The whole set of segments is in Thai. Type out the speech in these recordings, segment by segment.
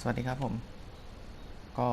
สวัสดีครับผม ก็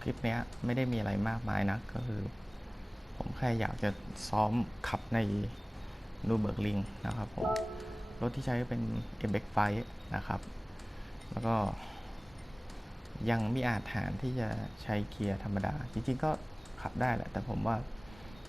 คลิปนี้ไม่ได้มีอะไรมากมายนะ ก็คือ ผมแค่อยากจะซ้อมขับในนูเบิร์กลิงนะครับผม รถที่ใช้เป็น m x 5นะครับ แล้วก็ยังไม่อาจฐานที่จะใช้เกียร์ธรรมดา จริงๆก็ขับได้แหละ แต่ผมว่า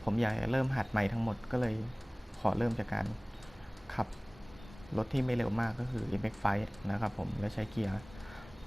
ผมอยากเริ่มหัดใหม่ทั้งหมดก็เลยขอเริ่มจากการขับ รถที่ไม่เร็วมากก็คือ iMax 5นะครับผม และใช้เกียร์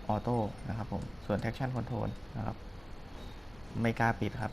ออโต้นะครับผม ส่วน traction control นะครับ ไม่กล้าปิดครับ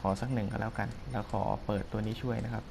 ขอสักหนึ่งก็แล้วกัน แล้วขอเปิดตัวนี้ช่วยนะครับ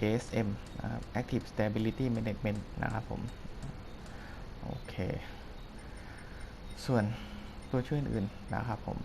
ASM นะครับ Active Stability Management นะครับผม โอเค ส่วนตัวช่วยอื่นๆนะครับผม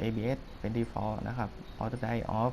ABS เป็น default นะครับ Auto Dive Off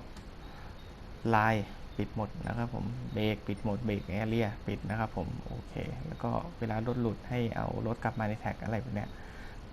Line ปิดหมดนะครับผมเบรกปิดหมดเบรกแอเรียปิดนะครับผมโอเค แล้วก็เวลารถหลุดให้เอารถกลับมาในแท็กอะไรแบบเนี้ย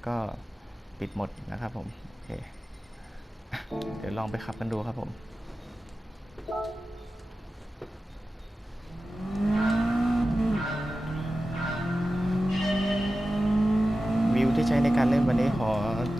ก็ปิดหมดนะครับผมโอเคเดี๋ยวลองไปขับกันดูครับผมวิวที่ใช้ในการเล่นวันนี้ขอ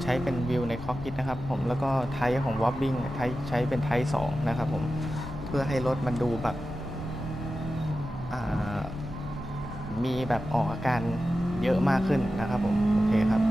ใช้เป็นวิวในคอกพิทนะครับผมแล้วก็ไทยของวอ b บิ้งไทยใช้เป็นไทยสองนะครับผม พื่อให้รถมันดูแบบมีแบบออกอาการเยอะมากขึ้นนะครับผม โอเคครับ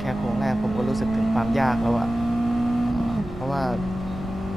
แค่โค้งแรกผมก็รู้สึกถึงความยากแล้วอะเพราะว่า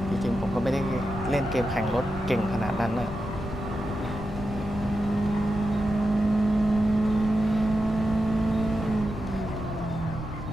จริงๆผมก็ไม่ได้ เล่นเกมแข่งรถเก่งขนาดนั้นนะ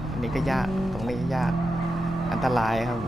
อันนี้ก็ยาก ตรงนี้ยาก อันตรายครับ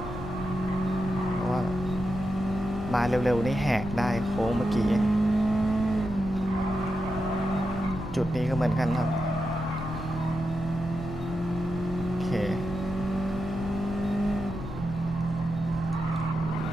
เพราะว่า มาเร็วๆ นี่แหกได้โค้งเมื่อกี้ จุดนี้ก็เหมือนกันครับ โอเค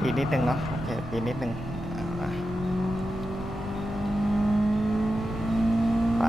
อีกนิดนึงเนาะโอเคอีกนิดนึงอะมาไป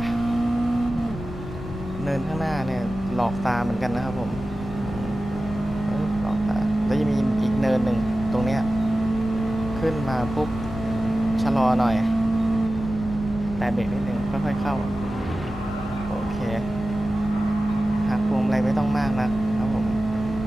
เนินข้างหน้าเนี่ยหลอกตาเหมือนกันนะครับผมหลอกตาแล้วจะมีอีกเนินหนึ่งตรงเนี้ยขึ้นมาปุ๊บชะลอหน่อย แต่เบรกนิดนึงค่อยๆเข้าโอเคหักพวงมาลัยไม่ต้องมากนะครับผม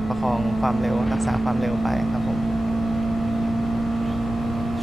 ประคองความเร็วรักษาความเร็วไปครับ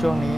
ช่วงนี้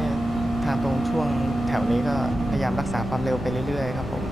ทางตรงช่วงแถวนี้ก็พยายามรักษาความเร็วไปเรื่อยๆ ครับผม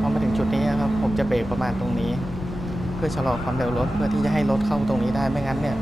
พอมาถึงจุดนี้ครับ ผมจะเบรกประมาณตรงนี้ เพื่อชะลอความเร็วรถเพื่อที่จะให้รถเข้าตรงนี้ได้ไม่งั้นเนี่ย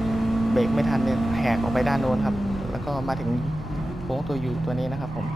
เบรกไม่ทันเนี่ยแหกออกไปด้านโน้นครับ แล้วก็มาถึงโค้งตัวยูตัวนี้นะครับผม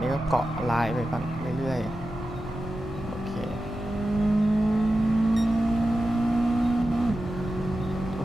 นี่ก็เกาะลายไปก่อนเรื่อยๆ โอเค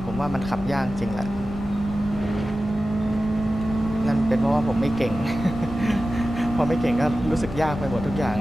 ผม ว่ามันขับยากจริงแหละ นั่นเป็นเพราะว่าผมไม่เก่ง พอไม่เก่งก็รู้สึกยากไปหมดทุกอย่าง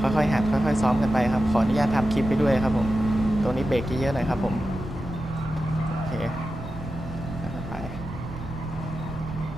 ค่อยๆหัดค่อยๆซ้อมกันไปครับ ขออนุญาตทำคลิปไปด้วยครับผมตรงนี้เบรกเยอะๆหน่อยครับผม โอเคไป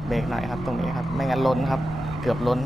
เบรกหน่อยครับตรงนี้ครับ ไม่งั้นล้นครับ เกือบล้น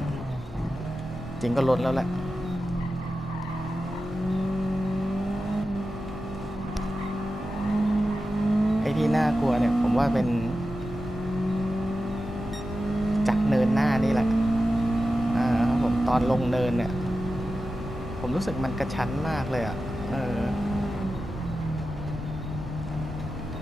จริงก็ล้นแล้วแหละ ไัวเนี่ย ผมว่าเป็น จากเนินหน้านี่แหละอ่าครับผมตอนลงเนินเนี่ย ผมรู้สึกมันกระชั้นมากเลยอะ่ะเออ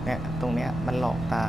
เนี่ยตรงเนี้ยมันหลอกตา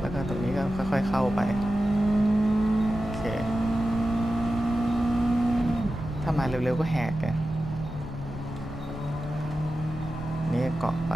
แล้วก็ตรงนี้ก็ค่อย ๆ เข้าไป โอเค ถ้ามาเร็ว ๆ ก็แหกไงนี่เกาะไป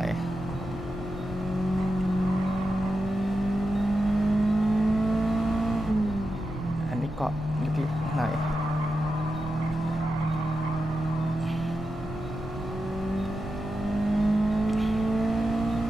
อันนี้เกาะลึกๆหน่อย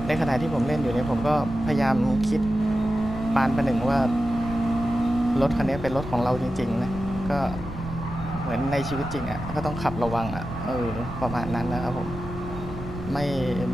ในขณะที่ผมเล่นอยู่เนี่ยผมก็พยายามคิดปานประหนึ่งว่ารถคันนี้เป็นรถของเราจริงๆนะก็เหมือนในชีวิตจริงอะ่ะก็ต้องขับระวังอะ่ะเออประมาณนั้นนะครับผมไม่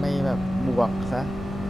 ไม่แบบบวกซะ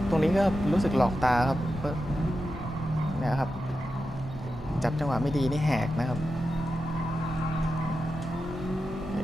ตรงนี้ก็รู้สึกหลอกตาครับเนี่ยครับ จับจังหวะไม่ดีนี่แหกนะครับ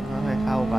ค่อยๆเข้าไป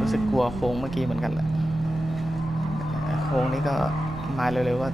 รู้สึกกลัวโค้งเมื่อกี้เหมือนกันแหละโค้งนี้ก็มาเร็วๆว่า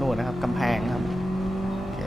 นู่นนะครับกำแพงครับโอเค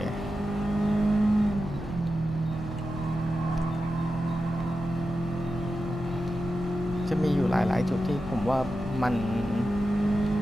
จะ มีอยู่หลาย ๆ จุดที่ผมว่ามัน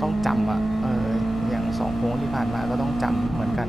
ต้องจำอะเอออย่างสองโค้งที่ผ่านมาก็ต้องจำเหมือนกัน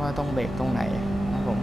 ว่าต้องเบรกตรงไหนนะผม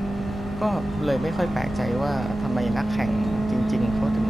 ก็เลยไม่ค่อยแปลกใจว่าทำไมนักแข่งจริง ๆเขาถึง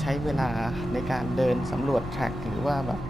ใช้เวลาในการเดินสำรวจแทร็กหรือว่าแบบ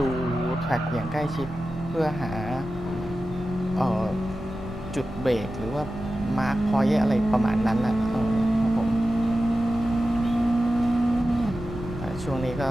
ดูแทร็กอย่างใกล้ชิดเพื่อหาออจุดเบรกหรือว่ามาร์คพอยต์อะไรประมาณนั้นแหละเออครับผมแต่ ช่วงนี้ก็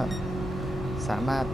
สามารถ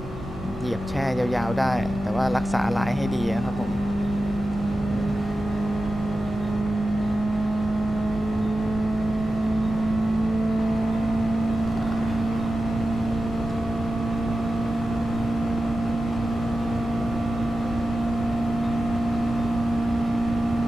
เหยียบแช่ยาวๆได้ แต่ว่ารักษาลายให้ดีนะครับผม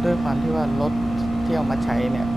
ด้วยความที่ว่ารถที่เอามาใช้เนี่ย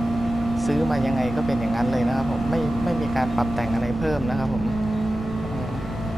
ซื้อมายังไงก็เป็นอย่างนั้นเลยนะครับผมไม่ไม่มีการปรับแต่งอะไรเพิ่มนะครับผม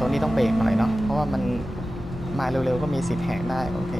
ตัวนี้ต้องเบรกหน่อยเนาะเพราะว่ามันมาเร็วๆก็มีสิทธิ์แหกได้โอเค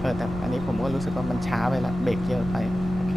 เออแต่อันนี้ผมก็รู้สึกว่ามันช้าไปละเบรกเยอะไปโอเค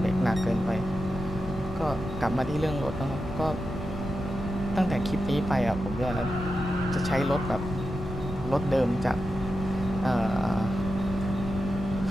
เบรกหนักเกินไป ก็กลับมาที่เรื่องรถนะครับก็ตั้งแต่คลิปนี้ไปอะผมจะจะใช้รถแบบรถเดิมจาก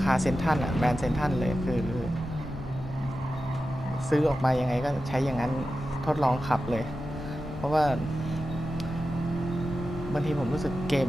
คาเซนทันอะแบรนด์เซนทันเลยคือ ซื้อออกมายังไงก็ใช้อย่างนั้นทดลองขับเลย เพราะว่า บางทีผมรู้สึกเกม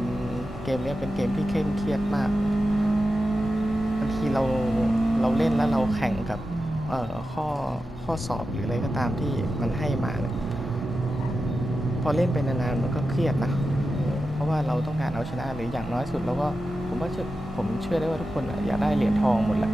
เกมนี้เป็นเกมที่เคร่งเครียดมากบางทีเราเราเล่นแล้วเราแข่งกับเอ่อข้อข้อสอบหรืออะไรก็ตามที่มันให้มาเนี่ยพอเล่นไปนานๆมันก็เครียดนะเพราะว่าเราต้องการเอาชนะหรืออย่างน้อยสุดเราก็ผมว่าผมเชื่อได้ว่าทุกคนอยากได้เหรียญทองหมดแหละ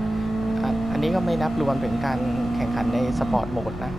อะอันนี้ก็ไม่นับรวมถึงการแข่งขันในสปอร์ตโหมดนะ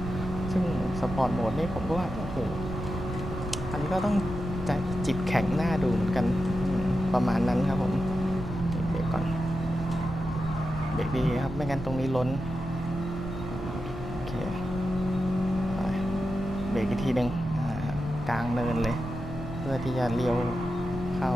ซึ่งสปอร์ตโหมดนี่ผมก็ว่าโอ้โหอันนี้ก็ต้อง จจิตแข็งหน้าดูเหมือนกันประมาณนั้นครับผมเบรกก่อนเบรกดีครับ ไม่งั้นตรงนี้ล้นโอเคเบรกอีกทีหนึ่งกลางเนินเลย เพื่อที่จะเลี้ยวเข้า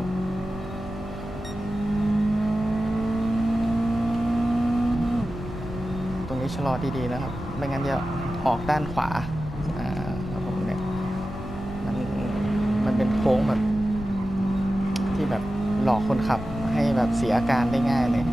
ตรงนี้ชะลอดีๆนะครับ ไม่งั้นจะออกด้านขวาครับผมเนี่ย มัน มันเป็นโค้งแบบ ที่แบบหลอกคนขับให้แบบเสียอาการได้ง่ายเลย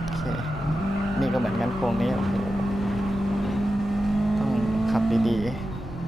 โอเคนี่ก็เหมือนกันโค้งนี้โอ้โหต้องขับดี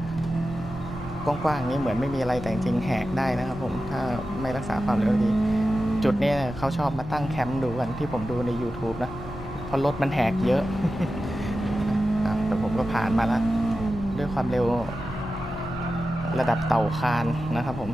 ๆกว้างๆนี้เหมือนไม่มีอะไรแต่จริงแหกได้นะครับ ผมถ้าไม่รักษาความเร็วดี จุดนี้เขาชอบมาตั้งแคมป์ดูกันที่ผมดูใน YouTube นะเพราะรถมันแหกเยอะอะแต่ผมก็ผ่านมาแล้วด้วยความเร็ว ระดับเต่าคานนะครับผม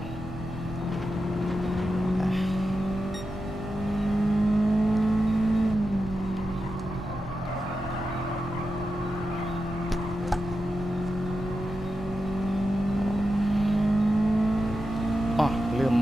อ๋อ ลืม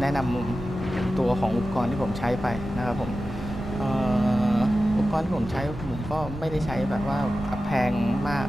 แนะนำตัวของอุปกรณ์ที่ผมใช้ไปนะครับผมอออุปกรณ์ที่ผมใช้ผมก็ไม่ได้ใช้แบบว่าแพงมาก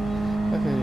ก็คือ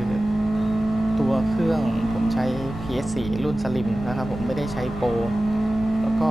ตัวเครื่องผมใช้ PS4 รุ่นสลิมนะครับ ผมไม่ได้ใช้โปรแล้วก็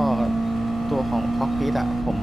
ตัวของคอกพิทอะผม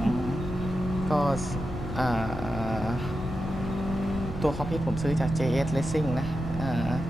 ก็ตัวคอกพิทผมซื้อจาก JS Racing นะ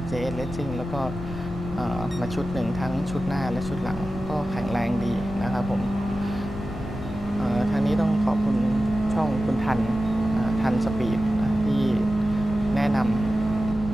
JS Racing แล้วก็มาชุดหนึ่งทั้งชุดหน้าและชุดหลังก็แข็งแรงดีนะครับผมทางนี้ต้องขอบคุณช่องคุณทันทันสปีดที่แนะนำ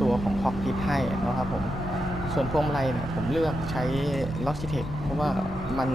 ตัวของคอกพิทให้นะครับผมส่วนพวงมาลัยเนี่ยผมเลือกใช้ Logitech เพราะว่ามัน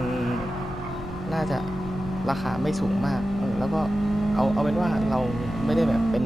น่าจะราคาไม่สูงมาก แล้วก็เอาเอาเป็นว่าเราไม่ได้แบบเป็น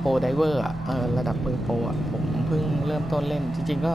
โปรไดเวอร์อะระดับมือโปรอะผมเพิ่งเริ่มต้นเล่น จริง ๆ ก็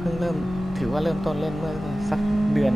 เพิ่งเริ่มถือว่าเริ่มต้นเล่นเมื่อสักเดือน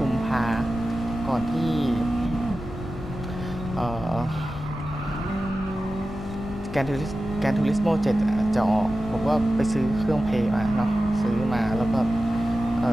กุมภาก่อนที่เอ่อแกนทูริส แกนทูริสโม7จะออก ผมก็ไปซื้อเครื่องเพย์มาเนาะซื้อมาแล้วก็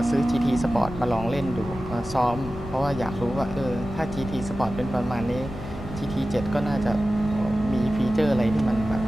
ซื้อ GT Sport มาลองเล่นดูซ้อม เพราะว่าอยากรู้ว่าเออถ้า GT Sport เป็นประมาณนี้ GT 7 ก็น่าจะมีฟีเจอร์อะไรที่มันแบบ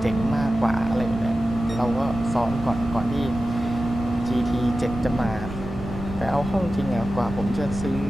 เจ๋งๆ มากกว่าอะไรแบบนี้เราก็ซ้อมก่อนก่อนที่ GT 7 จะมา แต่เอาข้าจริงอะกว่าผมจะซื้อ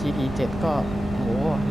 GT 7 ก็โห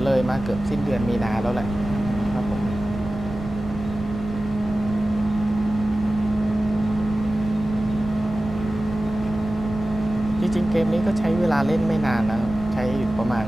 เลยมาเกือบสิ้นเดือนมีนาแล้วแหละครับผม จริงๆ เกมนี้ก็ใช้เวลาเล่นไม่นานนะใช้อยู่ประมาณ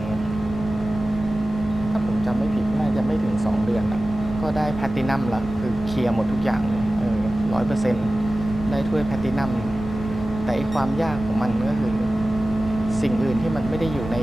ถ้าผมจำไม่ผิดน่าจะไม่ถึง2เดือนนะก็ได้แพลตินัมละคือเคลียร์หมดทุกอย่างเลยร้อยเปอร์เซ็นต์ได้ถ้วยแพลตินัมแต่ความยากของมันก็คือสิ่งอื่นที่มันไม่ได้อยู่ใน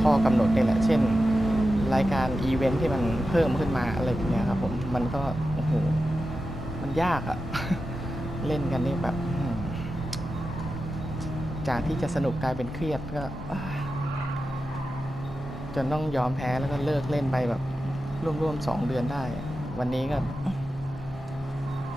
ข้อกำหนดนี่แหละ เช่น รายการอีเวนท์ที่มันเพิ่มขึ้นมาอะไรแบบเนี้ยครับผม มันก็ โอ้โห มันยากอะเล่นกันนี่แบบ จากที่จะสนุกกลายเป็นเครียดก็จนต้องยอมแพ้แล้วก็เลิกเล่นไปแบบร่วมๆสองเดือนได้ วันนี้ก็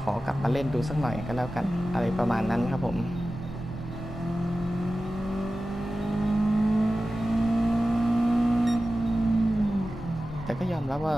ขอกลับมาเล่นดูสักหน่อยก็แล้วกันอะไรประมาณนั้นครับผมแต่ก็ยอมรับว่า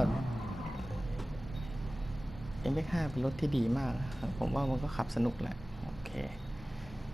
MX5 เป็นรถที่ดีมาก ผมว่ามันก็ขับสนุกแหละ โอเค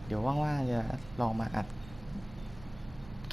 เดี๋ยวว่างๆจะลองมาอัด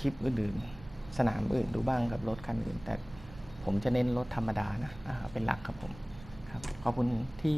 คลิปอื่นๆ สนามอื่นดูบ้างกับรถคันอื่น แต่ผมจะเน้นรถธรรมดานะเป็นหลักครับผมครับขอบคุณที่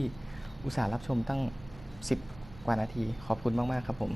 อุตส่าห์รับชมตั้ง 10 กว่านาที ขอบคุณมาก ๆ ครับผม